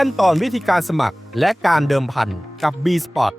ขั้นตอนวิธีการสมัครและการเดิมพันกับ B Spot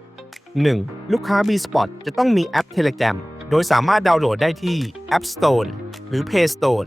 1. ลูกค้า B Spot จะต้องมีแอป Telegram โดยสามารถดาวน์โหลดได้ที่ App Store หรือ Play Store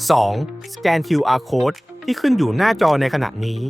2. สแกน QR Code ที่ขึ้นอยู่หน้าจอในขณะนี้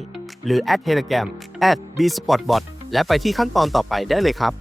หรือ at Telegram at B Spot Bot และไปที่ขั้นตอนต่อไปได้เลยครับ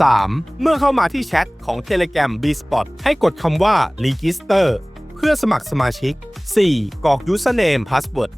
3. เมื่อเข้ามาที่แชทของ Telegram B Spot ให้กดคำว่า Register เพื่อสมัครสมาชิก 4. กรอก Username Password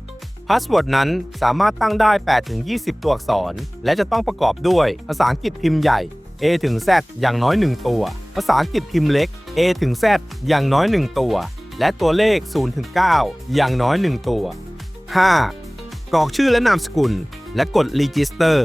พาสเวิร์ดนั้นสามารถตั้งได้ 8-20 ตัวอักษร และจะต้องประกอบด้วยภาษาอังกฤษพิมพ์ใหญ่ A ถึง Z อย่างน้อย 1 ตัว ภาษาอังกฤษพิมพ์เล็ก A ถึง Z อย่างน้อย 1 ตัว และตัวเลข0ถึง9อย่างน้อย 1 ตัว 5. กรอกชื่อและนามสกุล และกด Register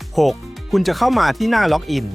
6. คุณจะเข้ามาที่หน้าล็อกอิน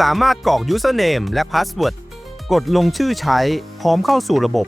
สามารถกรอก Username และ Password กดลงชื่อใช้พร้อมเข้าสู่ระบบ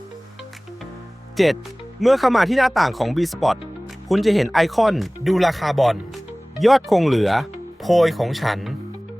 7. เมื่อเข้ามาที่หน้าต่างของ B-Spot คุณจะเห็นไอคอน ดูราคาบอลยอดคงเหลือ โพยของฉัน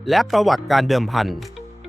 และประวัติการเดิมพัน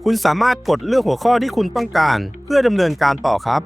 คุณสามารถกดเลือกหัวข้อที่คุณต้องการ เพื่อดำเนินการต่อครับ